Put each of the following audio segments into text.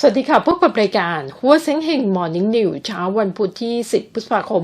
สวัสดีค่ะ พบกับรายการหัวเซ็งเฮงมอร์นิ่งนิวเช้าวันพุธที่ 10 พฤษภาคม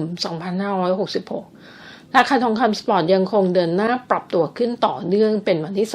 2566 ราคาทองคำสปอร์ตยังคงเดินหน้าปรับตัวขึ้นต่อเนื่องเป็นวันที่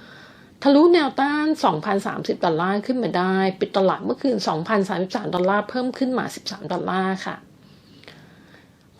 2 ทะลุแนวต้าน 2,030 ดอลลาร์ขึ้นมาได้ ปิดตลาดเมื่อคืน 2,033 ดอลลาร์เพิ่มขึ้นมา 13 ดอลลาร์ค่ะ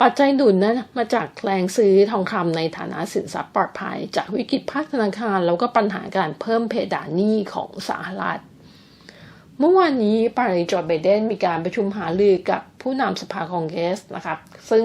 ปัจจัยหนุนนะมาจากแรงซื้อทองคำในฐานะสินทรัพย์ปลอดภัย จากวิกฤตภาคธนาคาร แล้วก็ปัญหาการเพิ่มเพดานหนี้ของสหรัฐ เมื่อวานนี้ปาริจอร์ไบเดนมีการประชุมหารือกับผู้นำสภาคองเกรสนะครับ ซึ่ง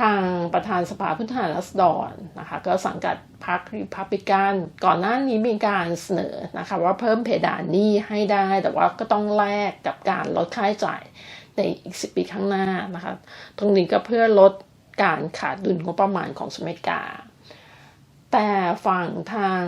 ทางประธานสภาผู้แทนราษฎรนะคะก็สังกัดพรรคริพับลิกัน ก่อนหน้านี้มีการเสนอนะคะว่าเพิ่มเพดานหนี้ให้ได้ แต่ว่าก็ต้องแลกกับการลดค่าใช้จ่ายในอีก 10 ปีข้างหน้านะคะตรงนี้ก็เพื่อลดการขาดดุลงบประมาณของสหรัฐอเมริกา แต่ฝั่งทาง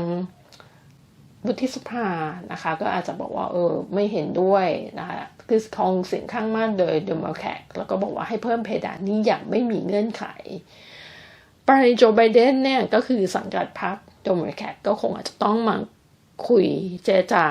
วุฒิสภานะคะ ก็อาจจะบอกว่าเออไม่เห็นด้วยนะคะคือคงเสียงข้างมากโดยเดโมแครตแล้วก็บอกว่าให้เพิ่มเพดานนี้อย่างไม่มีเงื่อนไขปริโจไบเดนเนี่ยก็คือสังกัดพรรคเดโมแครตก็คงอาจจะต้องมาคุยเจจา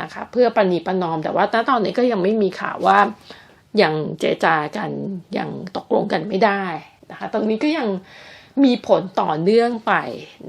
นะคะเพื่อปณีประนอม แต่ว่าณตอนนี้ก็ยังไม่มีข่าวว่ายังเจจากันยังตกลงกันไม่ได้นะคะตรงนี้ก็ยังมีผลต่อเนื่องไป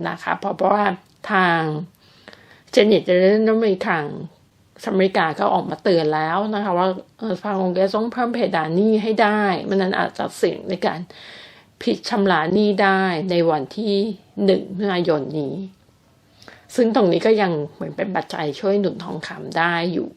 นะคะเพราะว่าทาง เจเน็ตเจเนอเมริกันอเมริกาก็ออกมาเตือนแล้วนะคะว่าทางองค์กต้องเพิ่มเพดานหนี้ให้ได้ มันนั้นอาจจะเสี่ยงในการผิดชำระหนี้ได้ในวันที่หนึ่งมิถุนายนนี้ ซึ่งตรงนี้ก็ยังเหมือนเป็นปัจจัยช่วยหนุนทองคำได้อยู่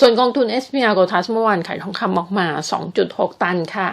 ส่วนกองทุน SPR โกทัสเมื่อวานขายทองคำออกมา 2.6 ตันค่ะ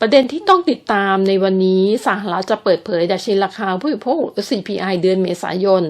ประเด็นที่ต้องติดตามในวันนี้สหรัฐจะเปิดเผยดัชนีราคาผู้บริโภค CPI เดือนเมษายน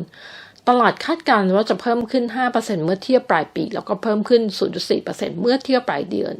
ตลาดคาดการณ์ว่าจะเพิ่มขึ้น 5%เมื่อเทียบปลายปี แล้วก็เพิ่มขึ้น 0.4%เมื่อเทียบปลายเดือน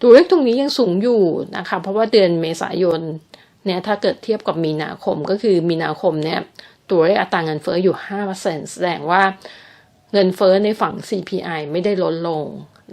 ตัวเลขตรงนี้ยังสูงอยู่นะคะ เพราะว่าเดือนเมษายนเนี่ยถ้าเกิดเทียบกับมีนาคมก็คือมีนาคมเนี่ยตัวเลขอัตราเงินเฟ้ออยู่ 5%แสดงว่าเงินเฟ้อในฝั่ง CPI ไม่ได้ลดลง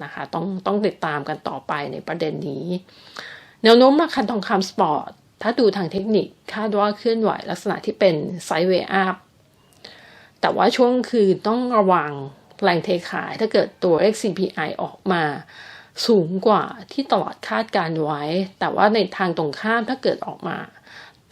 นะคะ ต้องต้องติดตามกันต่อไปในประเด็นนี้ แนวโน้มราคาทองคำสปอร์ต ถ้าดูทางเทคนิคคาดว่าเคลื่อนไหวลักษณะที่เป็นไซด์เวย์อัพแต่ว่าช่วงคือต้องระวังแรงเทขายถ้าเกิดตัว XCPI ออกมาสูงกว่าที่ตลาดคาดการไว้ แต่ว่าในทางตรงข้ามถ้าเกิดออกมา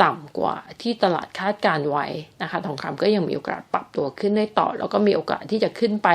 ต่ำกว่าที่ตลาดคาดการไว้นะคะทองคำก็ยังมีโอกาสปรับตัวขึ้นได้ต่อ แล้วก็มีโอกาสที่จะขึ้นไป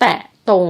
แตะตรง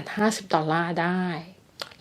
2,050 ดอลลาร์ได้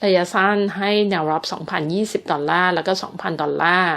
ระยะสั้นให้แนวรับ 2,020 ดอลลาร์ แล้วก็ 2,000 ดอลลาร์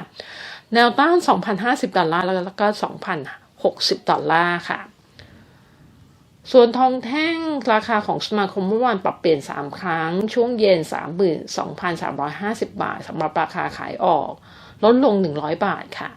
แนวต้าน 2,050 ดอลลาร์ แล้วก็ 2,060 ดอลลาร์ค่ะ ส่วนทองแท่งราคาของสมาคมเมื่อวานปรับเปลี่ยน 3 ครั้ง ช่วงเย็น 32,350 บาทสำหรับราคาขายออก ลดลง 100 บาทค่ะ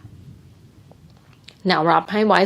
แนวรับให้ไว้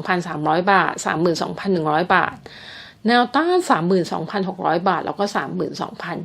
32,300 บาท 32,100 บาท แนวต้าน 32,600 บาท แล้วก็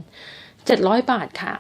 32,700 บาทค่ะ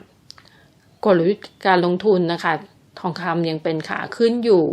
กลยุทธ์การลงทุนนะคะ ทองคำยังเป็นขาขึ้นอยู่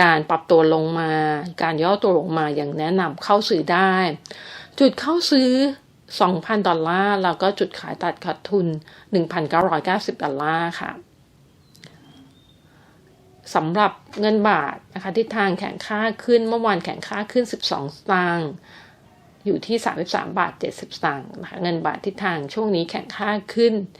การปรับตัวลงมา การย่อตัวลงมาอย่างแนะนำเข้าซื้อได้ จุดเข้าซื้อ 2,000 ดอลลาร์ แล้วก็จุดขายตัดขาดทุน 1,990 ดอลลาร์ค่ะสำหรับเงินบาทนะคะทิศทางแข็งค่าขึ้นเมื่อวานแข็งค่าขึ้น 12 สตางค์ อยู่ที่ 33 บาท 70สตางค์นะคะเงินบาททิศทางช่วงนี้แข็งค่าขึ้น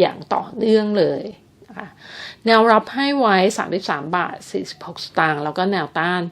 อย่างต่อเนื่องเลยนะคะแนวรับให้ไว้ 33 บาท 46 สตางค์แล้วก็แนวต้าน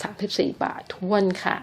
34 บาททวนค่ะ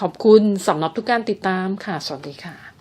ขอบคุณสำหรับทุกการติดตามค่ะ สวัสดีค่ะ